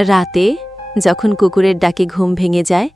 রাতে যখন কুকুরের ডাকে ঘুম ভেঙে যায়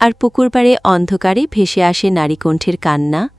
আর পুকুর পাড়ে অন্ধকারে ভেসে আসে নারী নারীকণ্ঠের কান্না,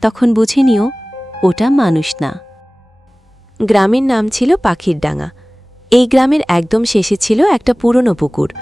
তখন বুঝে নিও ওটা মানুষ না। গ্রামের নাম ছিল পাখির ডাঙা। এই গ্রামের একদম শেষে ছিল একটা পুরনো পুকুর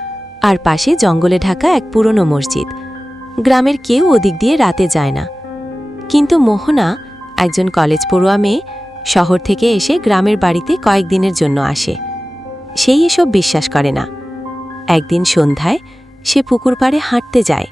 আর পাশে জঙ্গলে ঢাকা এক পুরনো মসজিদ। গ্রামের কেউ ওদিক দিয়ে রাতে যায় না। কিন্তু মোহনা, একজন কলেজ পড়ুয়া মেয়ে, শহর থেকে এসে গ্রামের বাড়িতে কয়েকদিনের জন্য আসে। সেই এসব বিশ্বাস করে না। একদিন সন্ধ্যায় সে পুকুর পাড়ে হাঁটতে যায়।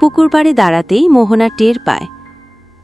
পুকুর পাড়ে দাঁড়াতেই মোহনা টের পায়।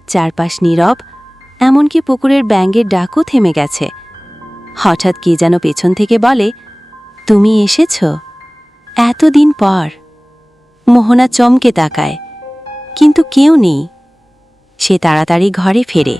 চারপাশ নীরব, এমনকি পুকুরের ব্যাঙ্গের ডাকও থেমে গেছে। হঠাৎ কে যেন পেছন থেকে বলে, তুমি এসেছ? এতদিন পর। মোহনা চমকে তাকায়, কিন্তু কেউ নেই। সে তাড়াতাড়ি ঘরে ফেরে।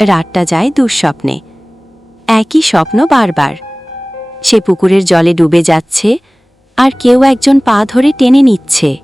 রাতটা যায় দুঃস্বপ্নে। একই স্বপ্ন বারবার। সে পুকুরের জলে ডুবে যাচ্ছে, আর কেউ একজন পা ধরে টেনে নিচ্ছে।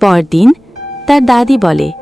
পরদিন তার দাদি বলে,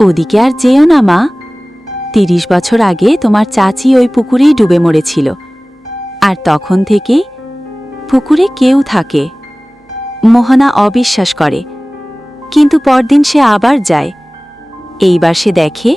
ওদিকে আর যেও না, মা। তিরিশ বছর আগে তোমার চাচি ওই পুকুরেই ডুবে মরেছিল। আর তখন থেকে পুকুরে কেউ থাকে। মোহনা অবিশ্বাস করে। কিন্তু পরদিন সে আবার যায়। এইবার সে দেখে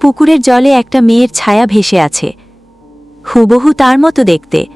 পুকুরের জলে একটা মেয়ের ছায়া ভেসে আছে। হুবহু তার মতো দেখতে।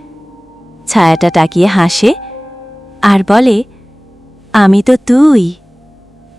ছায়াটা তাকিয়ে হাসে আর বলে, আমি তো তুই।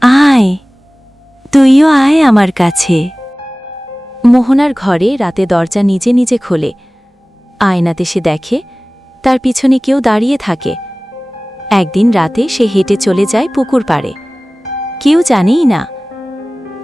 আয়। তুইও আয় আমার কাছে। মোহনার ঘরে রাতে দরজা নিজে নিজে খোলে। আয়নাতে সে দেখে, তার পিছনে কেউ দাঁড়িয়ে থাকে। একদিন রাতে সে হেঁটে চলে যায় পুকুর পাড়ে। কেউ জানেই না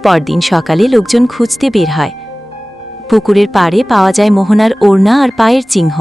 পরদিন সকালে লোকজন খুঁজতে বের হয়। পুকুরের পাড়ে পাওয়া যায় মোহনার ওড়না আর পায়ের চিহ্ন।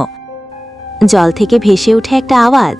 জল থেকে ভেসে ওঠে একটা আওয়াজ।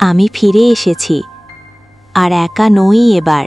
আমি ফিরে এসেছি, আর একা নই এবার।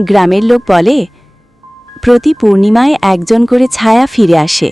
গ্রামের লোক বলে, প্রতি পূর্ণিমায় একজন করে ছায়া ফিরে আসে।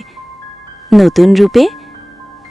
নতুন রূপে,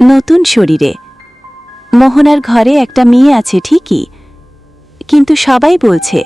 নতুন শরীরে। মোহনার ঘরে একটা মেয়ে আছে ঠিকই, কিন্তু সবাই বলছে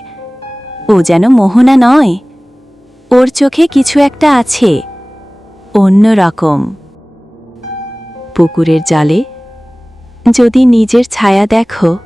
ও যেন মোহনা নয়। ওর চোখে কিছু একটা আছে, অন্য রকম। পুকুরের জালে যদি নিজের ছায়া দেখো,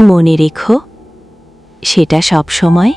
মনে রেখো, সেটা সবসময়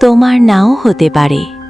তোমার নাও হতে পারে।